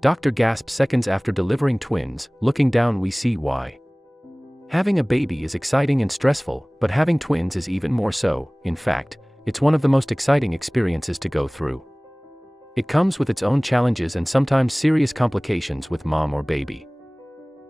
Doctor gasps seconds after delivering twins, looking down we see why. Having a baby is exciting and stressful, but having twins is even more so, in fact, it's one of the most exciting experiences to go through. It comes with its own challenges and sometimes serious complications with mom or baby.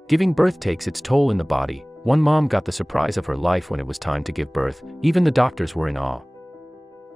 Giving birth takes its toll in the body, one mom got the surprise of her life when it was time to give birth, even the doctors were in awe.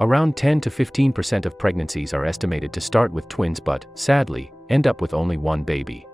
Around 10 to 15% of pregnancies are estimated to start with twins but, sadly, end up with only one baby.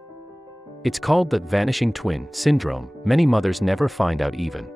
It's called the vanishing twin syndrome, many mothers never find out even.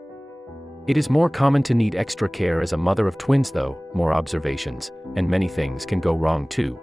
It is more common to need extra care as a mother of twins though, more observations, and many things can go wrong too.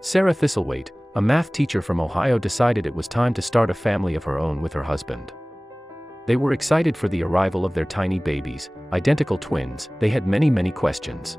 Sarah Thistlethwaite, a math teacher from Ohio decided it was time to start a family of her own with her husband. They were excited for the arrival of their tiny babies, identical twins, they had many many questions.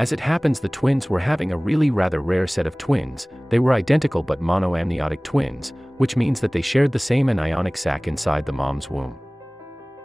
As it happens the twins were having a really rather rare set of twins, they were identical but monoamniotic twins, which means that they shared the same amniotic sac inside the mom's womb.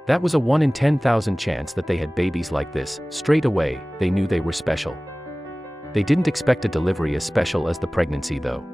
That was a 1 in 10,000 chance that they had babies like this, straight away, they knew they were special. They didn't expect a delivery as special as the pregnancy though.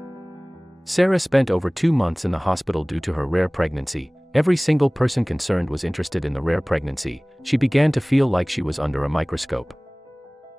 Sarah spent over two months in the hospital due to her rare pregnancy, Every single person concerned was interested in the rare pregnancy, she began to feel like she was under a microscope.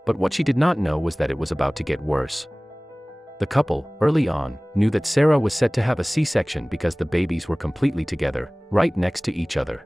But what she did not know was that it was about to get worse. The couple, early on, knew that Sarah was set to have a C-section because the babies were completely together, right next to each other.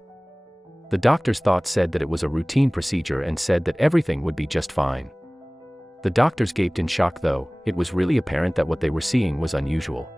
The doctor's thoughts said that it was a routine procedure and said that everything would be just fine. The doctors gaped in shock though, it was really apparent that what they were seeing was unusual.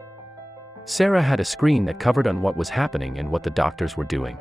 Sarah had a screen that covered on what was happening and what the doctors were doing.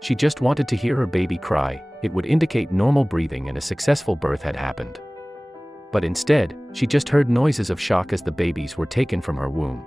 She just wanted to hear her baby cry, it would indicate normal breathing and a successful birth had happened. But instead, she just heard noises of shock as the babies were taken from her womb.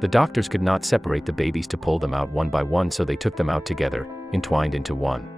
The doctors could not separate the babies to pull them out one by one so they took them out together, entwined into one.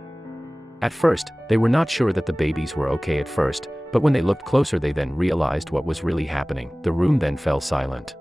At first, they were not sure that the babies were okay at first, but when they looked closer they then realized what was really happening, the room then fell silent.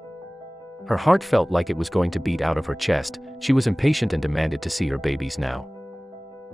Her heart felt like it was going to beat out of her chest, she was impatient and demanded to see her babies now.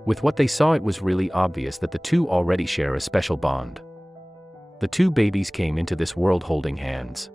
With what they saw it was really obvious that the two already share a special bond. The two babies came into this world holding hands.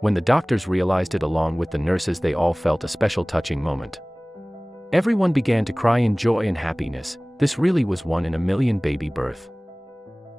When the doctors realized it along with the nurses they all felt a special touching moment. Everyone began to cry in joy and happiness, this really was one in a million baby birth.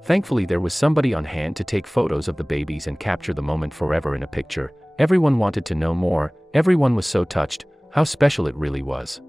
Thankfully there was somebody on hand to take photos of the babies and capture the moment forever in a picture, Everyone wanted to know more, everyone was so touched, how special it really was.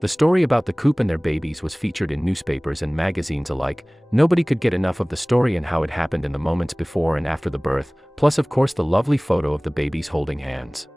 The story about the coop and their babies was featured in newspapers and magazines alike, nobody could get enough of the story and how it happened in the moments before and after the birth, plus of course the lovely photo of the babies holding hands.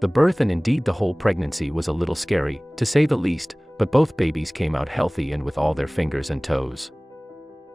The birth and indeed the whole pregnancy was a little scary, to say the least, but both babies came out healthy and with all their fingers and toes.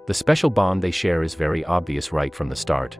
The special bond they share is very obvious right from the start.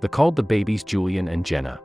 The called the babies Jillian and Jenna.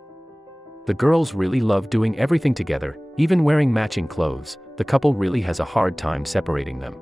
The girls really love doing everything together, even wearing matching clothes, the couple really has a hard time separating them.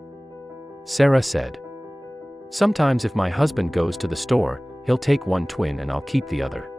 Sarah said. Sometimes if my husband goes to the store, he'll take one twin and I'll keep the other.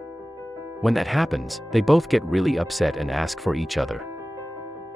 When that happens, they both get really upset and ask for each other.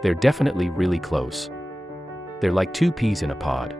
They're definitely really close. They're like two peas in a pod.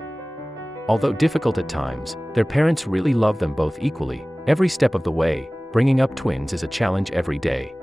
Although difficult at times, their parents really love them both equally, Every step of the way, bringing up twins is a challenge every day.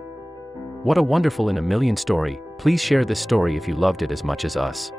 What a wonderful in a million story, please share this story if you loved it as much as us.